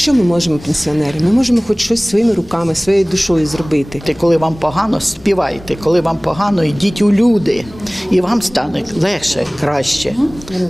що ми можемо, пенсіонери? Ми можемо хоч щось своїми руками, своєю душою зробити. Ти, Коли вам погано, співайте. Коли вам погано, йдіть у люди, і вам стане легше, краще.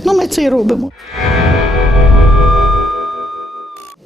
Ну, ми це і робимо.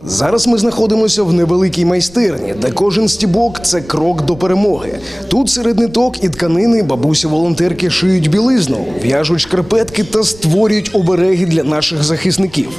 Зараз ми знаходимося в невеликій майстерні, де кожен стібок це крок до перемоги. Тут серед ниток і тканини бабусі волонтерки шиють білизну, в'яжуть шкарпетки та створюють обереги для наших захисників.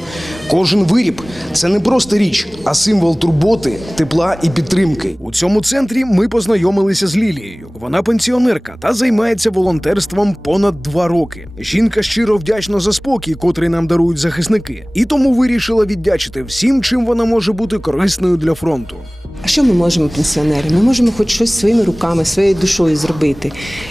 Кожен виріб це не просто річ, а символ турботи, тепла і підтримки. У цьому центрі ми познайомилися з Лілією. Вона пенсіонерка та займається волонтерством понад два роки. Жінка щиро вдячна за спокій, котрий нам дарують захисники, і тому вирішила віддячити всім, чим вона може бути корисною для фронту. А що ми можемо, пенсіонери? Ми можемо хоч щось своїми руками, своєю душою зробити.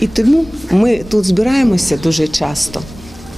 І тому ми тут збираємося дуже часто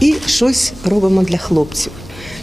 і щось робимо для хлопців,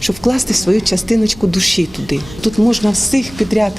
щоб вкласти свою частиночку душі туди. Тут можна всіх підряд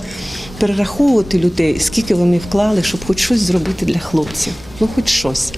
перераховувати людей, скільки вони вклали, щоб хоч щось зробити для хлопців. Ну, хоч щось.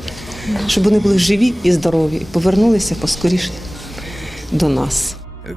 Щоб вони були живі і здорові і повернулися поскоріше до нас.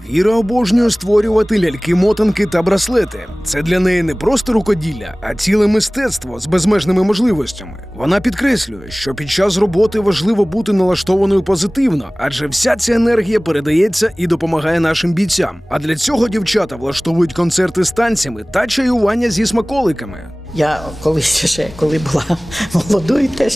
Віра обожнює створювати ляльки-мотанки та браслети. Це для неї не просто рукоділля, а ціле мистецтво з безмежними можливостями. Вона підкреслює, що під час роботи важливо бути налаштованою позитивно, адже вся ця енергія передається і допомагає нашим бійцям. А для цього дівчата влаштовують концерти з танцями та чаювання зі смаколиками. Я колись ще, коли була молодою, теж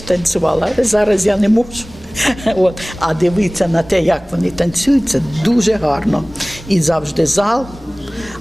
танцювала, але зараз я не можу. От. А дивитися на те, як вони танцюють, це дуже гарно. І завжди зал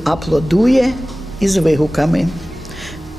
аплодує із вигуками.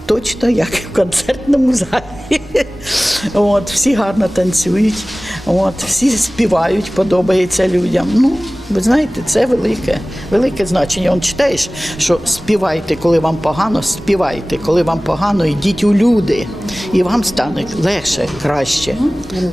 Точно як в концертному залі. От, всі гарно танцюють, от, всі співають, подобається людям. Ну, ви знаєте, це велике, велике значення. Он читаєш, що співайте, коли вам погано, співайте, коли вам погано, йдіть у люди, і вам стане легше, краще.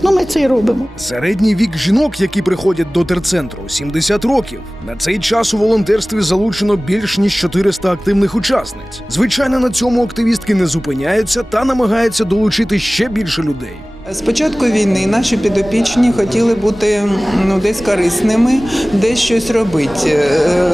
Ну, ми це і робимо. Середній вік жінок, які приходять до терцентру, 70 років. На цей час у волонтерстві залучено більш ніж 400 активних учасниць. Звичайно, на цьому активістки не зупиняються та намагаються долучити ще більше людей. З початку війни наші підопічні хотіли бути ну, десь корисними, десь щось робити. Е,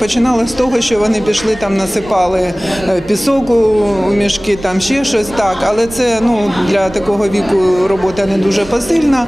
Починали з того, що вони пішли там, насипали е, пісок у мішки, там ще щось так, але це ну, для такого віку робота не дуже посильна.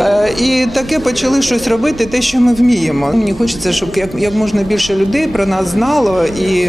Е, І таке почали щось робити, те, що ми вміємо. Мені хочеться, щоб як, можна більше людей про нас знало і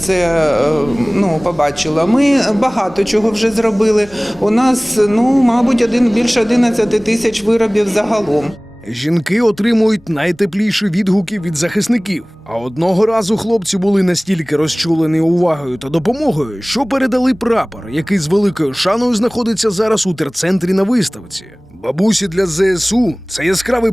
це е, ну, побачила. Ми багато чого вже зробили. У нас, ну, мабуть, один більше 11 тисяч виробів загалом. Жінки отримують найтепліші відгуки від захисників. А одного разу хлопці були настільки розчулені увагою та допомогою, що передали прапор, який з великою шаною знаходиться зараз у терцентрі на виставці. Бабусі для ЗСУ це яскравий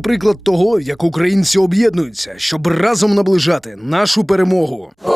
приклад того, як українці об'єднуються, щоб разом наближати нашу перемогу. Де